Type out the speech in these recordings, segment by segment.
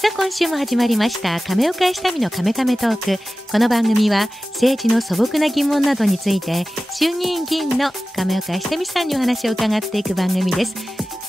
さあ今週も始まりました亀岡下美のカメカメトーク。この番組は政治の素朴な疑問などについて衆議院議員の亀岡下美さんにお話を伺っていく番組です。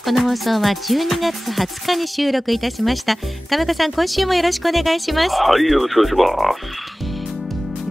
この放送は12月20日に収録いたしました。亀岡さん今週もよろしくお願いします。はいよろしくお願いしま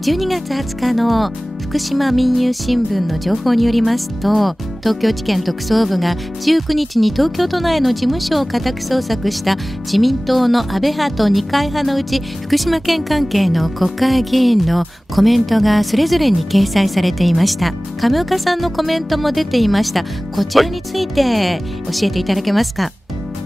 す。12月20日の福島民友新聞の情報によりますと東京地検特捜部が19日に東京都内の事務所を家宅捜索した自民党の安倍派と二階派のうち福島県関係の国会議員のコメントがそれぞれに掲載されていました。亀岡さんのコメントも出ていました。こちらについて教えていただけますか、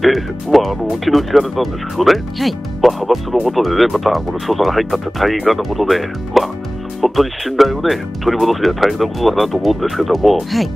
えー、まあ、あの昨日聞かれたんですけどね、はい、まあ、派閥のことでね、またこの捜査が入ったって大変なことで、まあ、本当に信頼をね取り戻すには大変なことだなと思うんですけども、はい、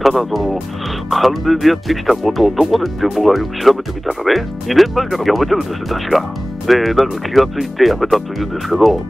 ただその関連でやってきたことをどこでって僕はよく調べてみたらね2年前から辞めてるんですね確か。でなんか気がついて辞めたというんですけど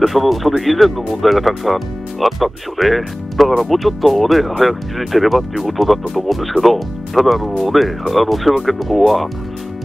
でそのそれ以前の問題がたくさんあったんでしょうね。だからもうちょっとね早く気づいてればっていうことだったと思うんですけどただあのねあの清和県の方は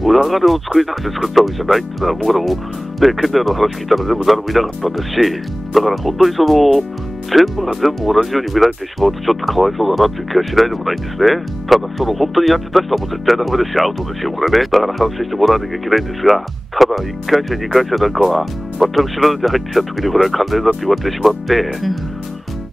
裏金を作りたくて作ったわけじゃないっていうのは僕らも、ね、県内の話聞いたら全部誰もいなかったんですしだから本当にその全部が全部同じように見られてしまうとちょっとかわいそうだなという気がしないでもないんですね。ただその本当にやってた人はもう絶対ダメですしアウトですよこれねだから反省してもらわなきゃいけないんですがただ1回戦2回戦なんかは全く知らないで入ってきた時にこれは関連だって言われてしまって、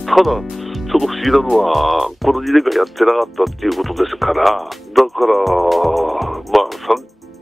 ただちょっと不思議なのはこの2年間やってなかったっていうことですからだから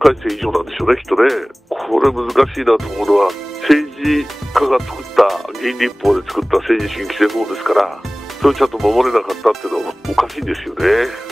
回戦以上なんでしょうね、きっとね。これ難しいなと思うのは、政治家が作った議員立法で作った政治資金規正法ですから、それをちゃんと守れなかったっていうのはおかしいんですよね。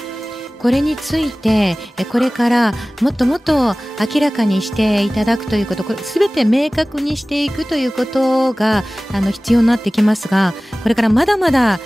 これについてこれからもっともっと明らかにしていただくということこれ全て明確にしていくということがあの必要になってきますがこれからまだまだ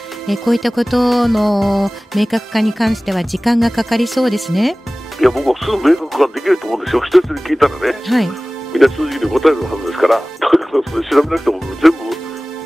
こういったことの明確化に関しては時間がかかりそうですね。いや僕はすぐ明確化できると思うんですよ、一つに聞いたらね、はい、みんな数字に答えるはずですから、調べなくても全部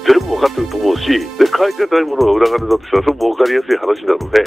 全部分かってると思うし、で書いてないものが裏金だとしたら、それも分かりやすい話なので、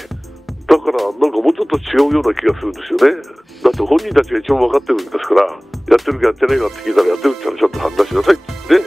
だからなんかもうちょっと違うような気がするんですよね。だって本人たちが一番分かってるんですから、やってるかやってないかって聞いたら、やってるって言ったらちゃんと判断しなさいってね。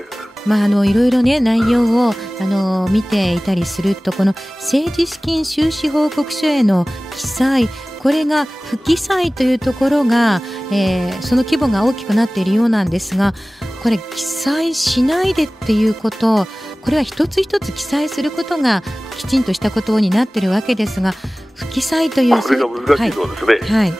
まあ、あのいろいろね内容をあの見ていたりするとこの政治資金収支報告書への記載これが不記載というところが、えー、その規模が大きくなっているようなんですがこれ記載しないでっていうことこれは一つ一つ記載することがきちんとしたことになっているわけですが不記載というこれが難しいのはですね、はい、はい、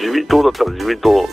自民党だったら自民党例え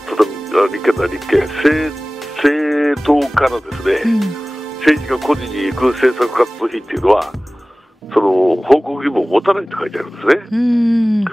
ば立憲な立憲政政党からですね、うん、政治が個人に行く政策活動費っていうのはその報告義務を持たないと書いてあるんですね。うん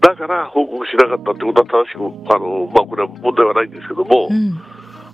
だから報告しなかったってことは正しくあの、まあ、これは問題はないんですけども、うん、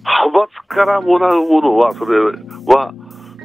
派閥からもらうものはそれは、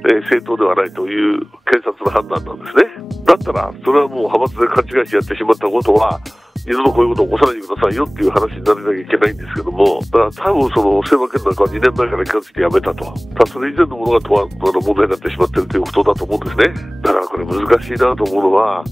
えー、正当ではないという検察の判断なんですね。だったらそれはもう派閥で勘違いしてやってしまったことは二度とこういうことを起こさないでくださいよっていう話にならなきゃいけないんですけども、だから多分その清和県なんかは2年前から気がついてやめたと、ただそれ以前のものがとはあの問題になってしまってるということだと思うんですね。だからこれ難しいなと思うのは、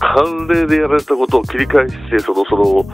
慣例でやられたことを切り返して、その、その、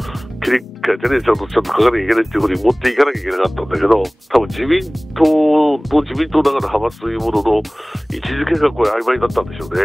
切り替えてね、ちゃんと、ちゃんと書かなきゃいけないっていうふうに持っていかなきゃいけなかったんだけど、多分自民党の自民党の中の派閥というものの位置づけがこれ曖昧だったんでしょうね。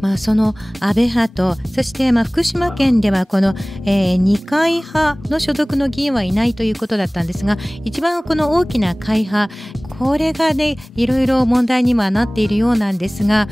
まあ、その安倍派と、そしてまあ福島県ではこの、えー、二階派の所属の議員はいないということだったんですが、一番この大きな会派、これがね、いろいろ問題にはなっているようなんですが、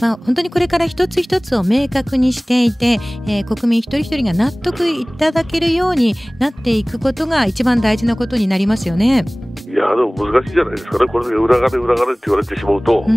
まあ、本当にこれから一つ一つを明確にしていて、えー、国民一人一人が納得いただけるようになっていくことが一番大事なことになりますよね。いやでも難しいじゃないですかね、これだけ裏金、裏金って言われてしまうと、うん、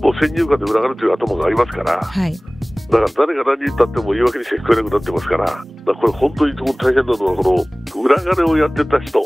もう先入観で裏金という頭がありますから、はい、だから誰が何言ったっても言い訳にしか聞こえなくなってますから、だこれ、本当に大変なのは、この裏金をやってた人、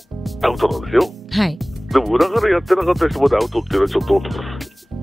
アウトなんですよ。はい、でも裏金やってなかった人までアウトっていうのは、ちょっと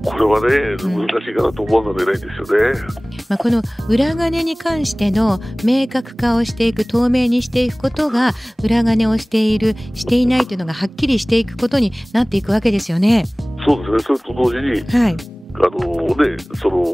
これはね、難しいかなと思わざるを得ないんですよね。まあ、この裏金に関しての明確化をしていく、透明にしていくことが、裏金をしている、していないというのがはっきりしていくことになっていくわけですよね。そうですね、それと同時に、はい、あのね、その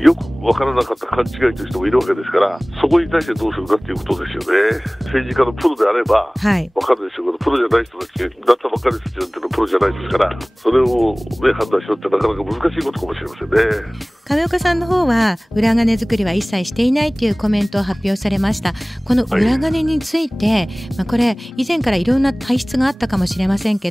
よく分からなかった勘違いという人もいるわけですから、そこに対してどうするかということですよね。政治家のプロであれば、はい、分かるでしょうけど、プロじゃない人たち、なったばかり人たちなんてのプロじゃないですから、それを、ね、判断しろってなかなか難しいことかもしれませんね。亀岡さんの方は、裏金作りは一切していないというコメントを発表されました。この裏金について、はい、まあ、これ、以前からいろんな体質があったかもしれませんけ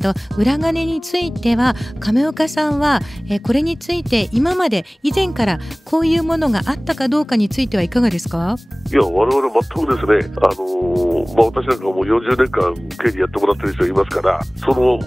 ど、裏金については、亀岡さんは、えこれについて、今まで以前からこういうものがあったかどうかについてはいかがですか？いや、我々全くですね、あのー、まあ、私なんかもう40年間経理やってもらってる人いますから、その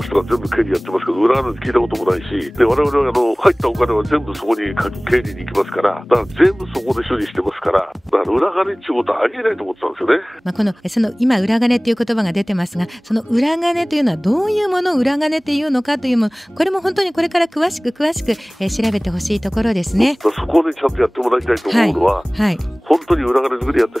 人が全部経理やってますけど、裏金聞いたこともないし、で我々はあの入ったお金は全部そこに経理に行きますから、だから全部そこで処理してますから、だから裏金っていうことはありえないと思ってたんですよね。まあ、このその今、裏金っていう言葉が出てますが、その裏金というのはどういうものを裏金っていうのかというもの、これも本当にこれから詳しく詳しく、えー、調べてほしいところですね。そこでちゃんとやってもらいたいと思うのは、はい、はい、本当に裏金作りやった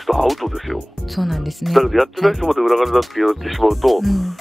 人はアウトですよ。そうなんですね。だからやってない人まで裏金だって言われてしまうと、うん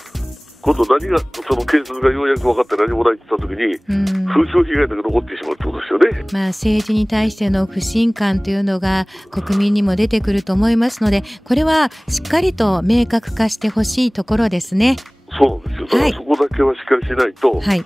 今度何がその警察がようやく分かって何もないって言った時に、風評被害だけ残ってしまうってことですよね。まあ政治に対しての不信感というのが国民にも出てくると思いますので、これはしっかりと明確化してほしいところですね。そうなんですよ。だからそこだけはしっかりしないと、はい、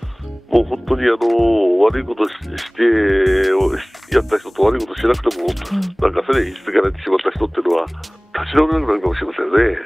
もう本当にあの悪いことしてやった人と悪いことしなくても、うん、なんかそれに続けられてしまった人っていうのは立ち直れなくなるかもしれませんね。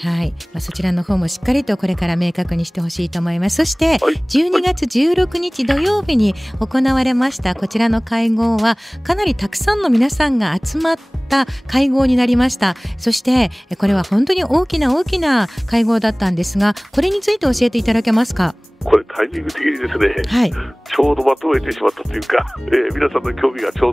はい、まあ、そちらの方もしっかりとこれから明確にしてほしいと思います。そして12月16日土曜日に行われましたこちらの会合はかなりたくさんの皆さんが集まった会合になりました。そしてこれは本当に大きな大きな会合だったんですがこれについて教えていただけますか？これタイミング的にですね、はい、ちょうどまとめてしまったというか、えー、皆さんの興味がちょう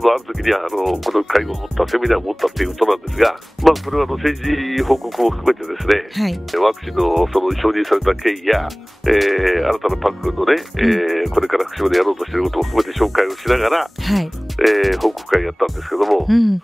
どあるときにあのこの会合を持ったセミナーを持ったということなんですが、まあ、これはあの政治報告を含めてですね、はい、ワクチンのその承認された経緯や、えー、新たなパックのね、うん、えー、これから福島でやろうとしていることを含めて紹介をしながら、はい。えー、報告会やったんですけども、うん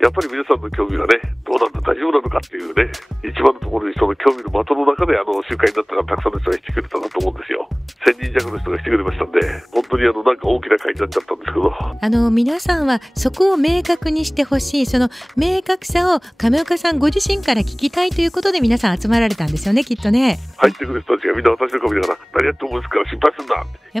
やっぱり皆さんの興味がね、どうなんだ、大丈夫なのかっていうね、一番のところにその興味の的の中であの集会になったからたくさんの人が来てくれたなと思うんですよ。1000人弱の人が来てくれましたんで、本当にあのなんか大きな会になっちゃったんですけど。あの皆さんはそこを明確にしてほしい、その明確さを亀岡さんご自身から聞きたいということで皆さん集まられたんですよね、きっとね。入ってくる人たちがみんな私の顔見ながら、何やって思うんですから心配すんな。や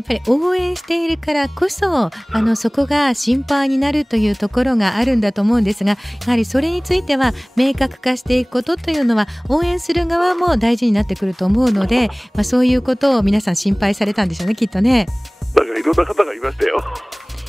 っぱり応援しているからこそ、あのそこが心配になるというところがあるんだと思うんですが、やはりそれについては明確化していくことというのは応援する側も大事になってくると思うので、まあ、そういうことを皆さん心配されたんでしょうねきっとね。なんかいろんな方がいましたよ。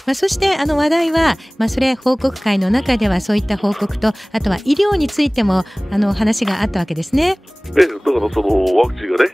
まあ、そしてあの話題は、まあ、それ報告会の中ではそういった報告とあとは医療についてもあの話があったわけですね。えだからそのワクチンがね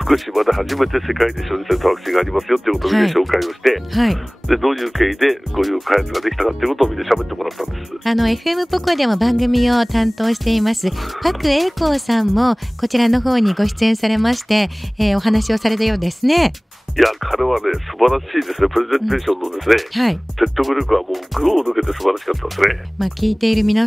福島で初めて世界で承認されたワクチンがありますよということをみんな紹介をして、はい、でどういう経緯でこういう開発ができたかということをみんな喋ってもらったんです。あの FM ポコでも番組を担当していますパク栄光さんもこちらの方にご出演されまして、えー、お話をされたようですね。いや、彼はね、素晴らしいですね、プレゼンテーションのですね、うんはい、説得力はもう、群を抜けて素晴らしかったですね。まあ、聞いている皆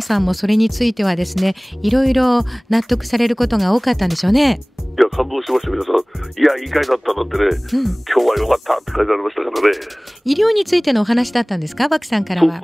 さんもそれについてはですね、いろいろ納得されることが多かったんでしょうね。いや、感動しました、皆さん。いや、いい会だったなんてね、うん、今日は良かったって書いてありましたからね。医療についてのお話だったんですか、バクさんからは。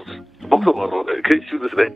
バクさんはあの、ね、研修ですね。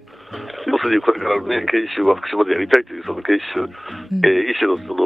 要するにこれからの、ね、研修は福島でやりたいというその研修、うん、えー、医師のその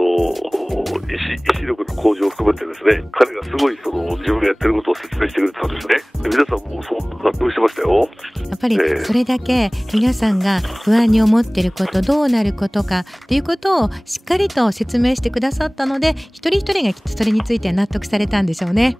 医師医師力の向上を含めてですね彼がすごいその自分がやってることを説明してくれたんですね皆さんもそう納得してましたよやっぱりそれだけ皆さんが不安に思っていることどうなることかということをしっかりと説明してくださったので一人一人がきっとそれについて納得されたんでしょうね。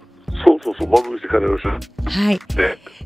そうそうそう、満足して帰りました。はい。ね、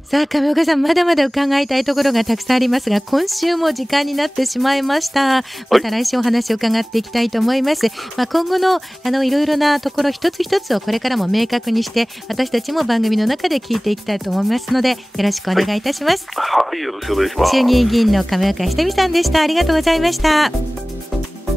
さあ、亀岡さん、まだまだ伺いたいところがたくさんありますが、今週も時間になってしまいました。また来週お話を伺っていきたいと思います。はい、まあ、今後の、あの、いろいろなところ一つ一つをこれからも明確にして、私たちも番組の中で聞いていきたいと思いますので、よろしくお願いいたします。はい、はい、よろしくお願いします。衆議院議員の亀岡ひとみさんでした。ありがとうございました。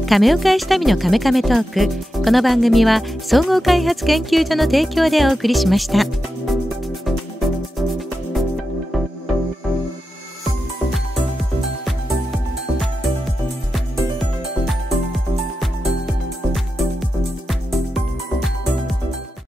亀岡下見のカメカメトークこの番組は総合開発研究所の提供でお送りしました。